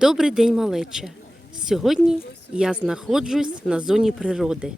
Добрий день, малеча! Сьогодні я знаходжусь на зоні природи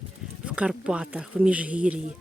в Карпатах, в Міжгір'ї.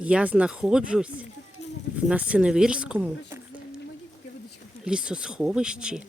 Я знаходжусь на Синевирському лісосховищі,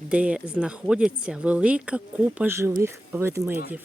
де знаходяться велика купа живих ведмедів.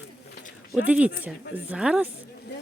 От дивіться, зараз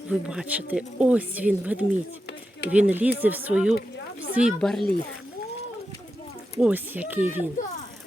ви бачите, ось він ведмідь. Він лізе в свою в свій барліг. Ось який він.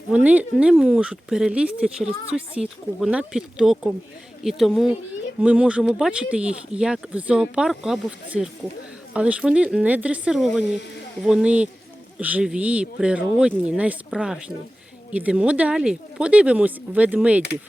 Вони не можуть перелізти через цю сітку, вона під током. І тому ми можемо бачити їх як в зоопарку або в цирку. Але ж вони не дресировані, вони живі, природні, найсправжні. Ідемо далі, подивимось ведмедів.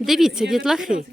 Дивіться, дітлахи,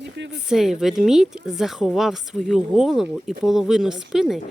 цей ведмідь заховав свою голову і половину спини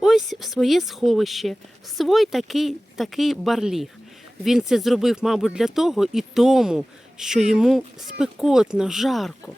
ось в своє сховище, в свій такий, такий барліг. Він це зробив, мабуть, для того і тому, що йому спекотно, жарко.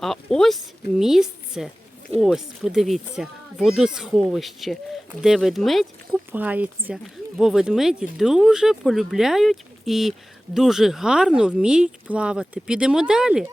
А ось місце, ось, подивіться, водосховище, де ведмедь купається, бо ведмеді дуже полюбляють і дуже гарно вміють плавати. Підемо далі.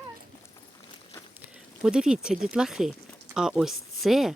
Подивіться, дітлахи, а ось це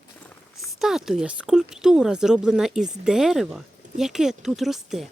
статуя, скульптура, зроблена із дерева, яке тут росте.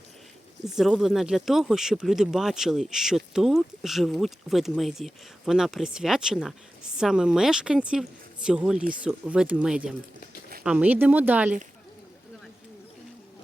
Зроблена для того, щоб люди бачили, що тут живуть ведмеді. Вона присвячена саме мешканців цього лісу ведмедям. А ми йдемо далі.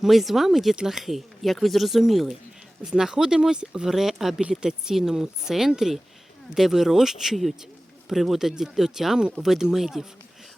Ми з вами, дітлахи, як ви зрозуміли, знаходимось в реабілітаційному центрі, де вирощують, приводять до тяму ведмедів.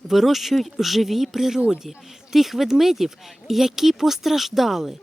Вирощують в живій природі тих ведмедів, які постраждали.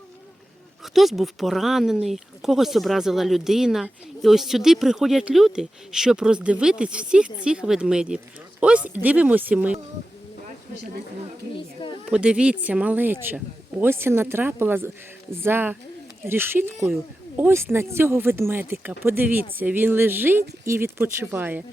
Хтось був поранений, когось образила людина. І ось сюди приходять люди, щоб роздивитись всіх цих ведмедів. Ось дивимося ми. Подивіться, малеча, ось я натрапила за рішиткою ось на цього ведмедика. Подивіться, він лежить і відпочиває.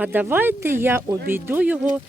А давайте я обійду його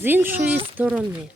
з іншої сторони.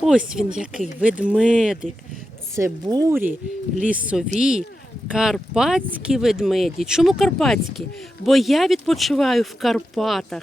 Ось він який ведмедик. Це бурі, лісові, карпатські ведмеді. Чому карпатські? Бо я відпочиваю в Карпатах.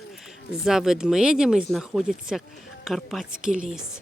За ведмедями знаходиться Карпатський ліс.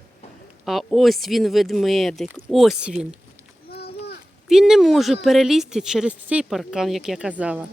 А ось він ведмедик, ось він. Він не може перелізти через цей паркан, як я казала.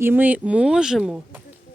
І ми можемо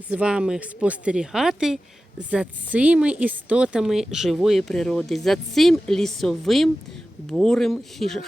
з вами спостерігати за цими істотами живої природи, за цим лісовим бурим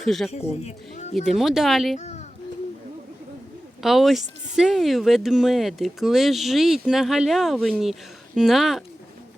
хижаком. Ідемо далі. А ось цей ведмедик лежить на галявині, на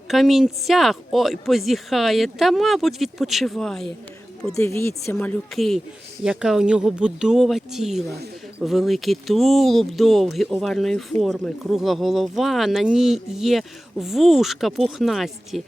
камінцях. Ой, позіхає та, мабуть, відпочиває. Подивіться, малюки, яка у нього будова тіла. Великий тулуб довгий овальної форми, кругла голова, на ній є вушка пухнасті,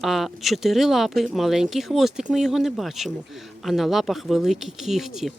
а чотири лапи, маленький хвостик, ми його не бачимо, а на лапах великі кігті.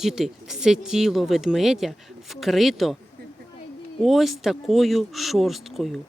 Діти, все тіло ведмедя вкрито ось такою шорсткою.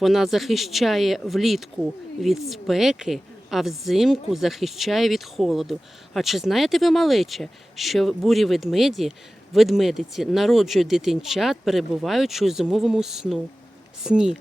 Вона захищає влітку від спеки, а взимку захищає від холоду. А чи знаєте ви, малече, що бурі ведмеді, ведмедиці народжують дитинчат, перебуваючи у зимовому сну, сні?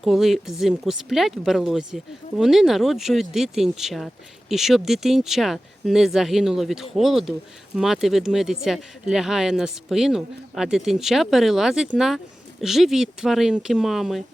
Коли взимку сплять в барлозі, вони народжують дитинчат. І щоб дитинча не загинуло від холоду, мати ведмедиця лягає на спину, а дитинча перелазить на живіт тваринки мами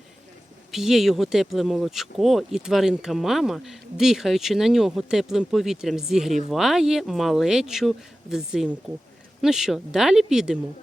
п'є його тепле молочко, і тваринка мама, дихаючи на нього теплим повітрям, зігріває малечу взимку. Ну що, далі підемо?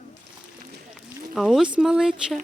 А ось малеча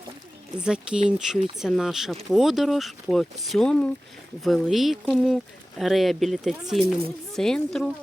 закінчується наша подорож по цьому великому реабілітаційному центру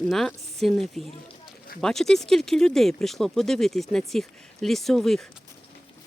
на Синевірі. Бачите, скільки людей прийшло подивитись на цих лісових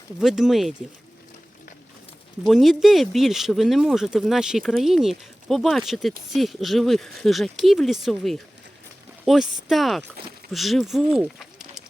ведмедів? Бо ніде більше ви не можете в нашій країні побачити цих живих хижаків лісових ось так, вживу.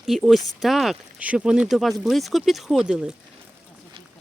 І ось так, щоб вони до вас близько підходили.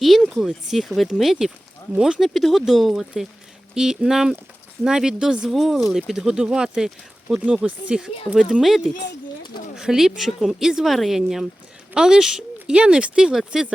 Інколи цих ведмедів можна підгодовувати. І нам навіть дозволили підгодувати одного з цих ведмедиць хлібчиком із варенням. Але ж я не встигла це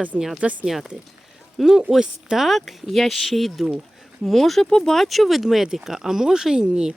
засняти. Ну, ось так я ще йду. Може, побачу ведмедика, а може і ні.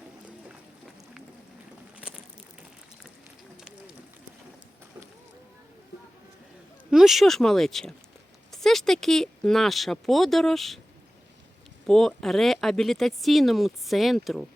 Ну що ж, малеча, все ж таки наша подорож по реабілітаційному центру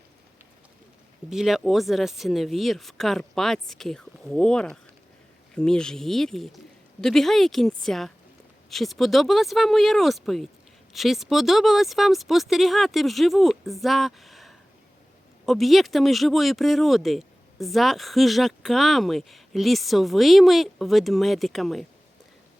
біля озера Синевір в Карпатських горах в Міжгір'ї добігає кінця. Чи сподобалась вам моя розповідь? Чи сподобалось вам спостерігати вживу за об'єктами живої природи, за хижаками, лісовими ведмедиками?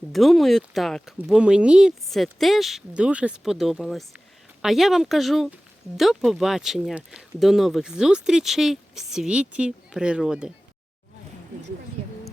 Думаю, так, бо мені це теж дуже сподобалось. А я вам кажу до побачення, до нових зустрічей в світі природи.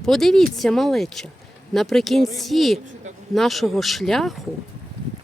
Подивіться, малеча, наприкінці нашого шляху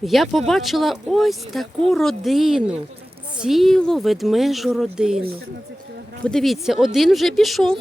я побачила ось таку родину, цілу ведмежу родину. Подивіться, один вже пішов,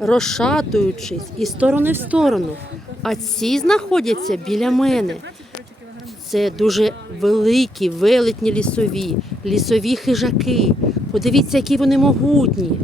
розшатуючись із сторони в сторону, а ці знаходяться біля мене. Це дуже великі, велетні лісові, лісові хижаки. Подивіться, які вони могутні.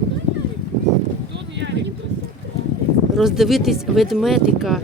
Роздивитись ведмедика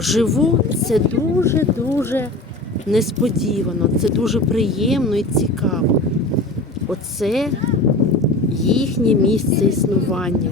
вживу це дуже-дуже несподівано, це дуже приємно і цікаво. Оце їхнє місце існування,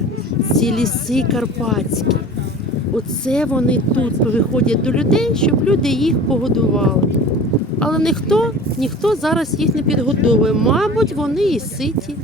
ці ліси карпатські. Оце вони тут виходять до людей, щоб люди їх погодували. Але ніхто, ніхто зараз їх не підгодовує. Мабуть, вони і ситі.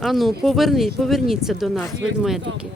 Ану, поверні, поверніться до нас, ведмедики.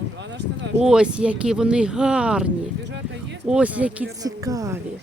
Ось які вони гарні. Ось які цікаві.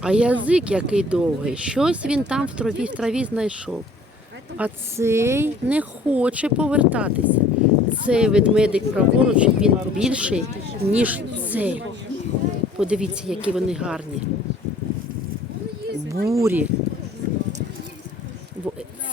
А язик який довгий. Щось він там в траві, в траві знайшов. А цей не хоче повертатися. Цей ведмедик праворуч він більший, ніж цей. Подивіться, які вони гарні. Бурі.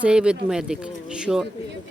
Цей ведмедик, що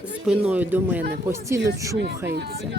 спиною до мене, постійно чухається,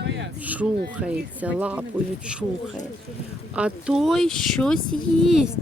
чухається, лапою чухає. А той щось їсть.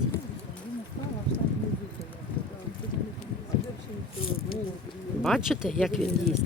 Бачите, як він їсть?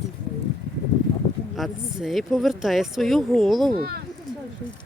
А цей повертає свою голову.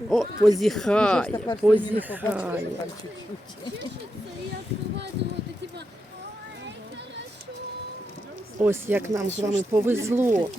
О, позіхає, позіхає. Ось як нам з вами повезло.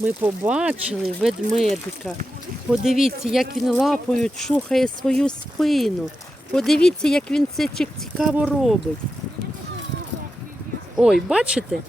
Ми побачили ведмедика. Подивіться, як він лапою чухає свою спину. Подивіться, як він це цікаво робить. Ой, бачите?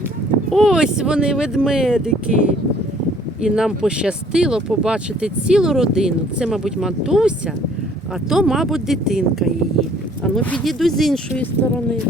Ось вони ведмедики. І нам пощастило побачити цілу родину. Це, мабуть, матуся, а то, мабуть, дитинка її. А ну підійду з іншої сторони.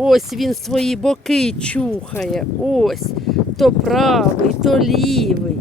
Ось він свої боки чухає. Ось то правий, то лівий.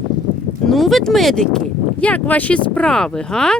Ну, ведмедики, як ваші справи, га?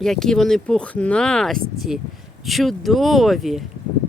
Які вони пухнасті, чудові,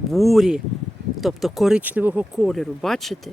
бурі, тобто коричневого кольору, бачите?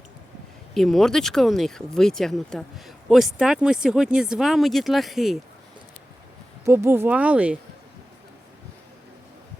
І мордочка у них витягнута. Ось так ми сьогодні з вами, дітлахи, побували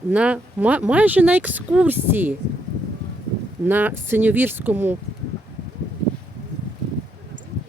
на, майже на екскурсії на Синьовірському,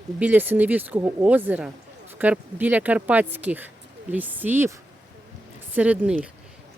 біля Синьовірського озера, в Кар, біля Карпатських лісів, серед них,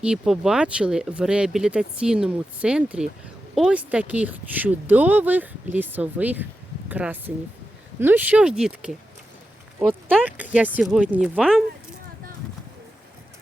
і побачили в реабілітаційному центрі ось таких чудових лісових красенів. Ну що ж, дітки, отак я сьогодні вам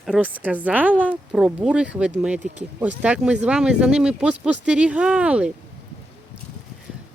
розказала про бурих ведмедиків. Ось так ми з вами за ними поспостерігали.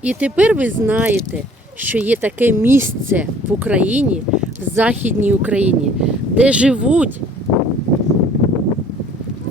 І тепер ви знаєте, що є таке місце в Україні, в Західній Україні, де живуть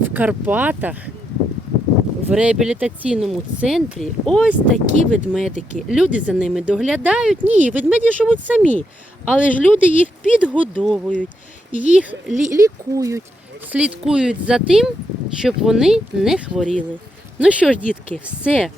в Карпатах, в реабілітаційному центрі ось такі ведмедики. Люди за ними доглядають. Ні, ведмеді живуть самі, але ж люди їх підгодовують, їх лі- лікують, слідкують за тим, щоб вони не хворіли. Ну що ж, дітки, все.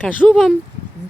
Кажу вам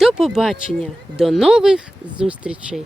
до побачення, до нових зустрічей.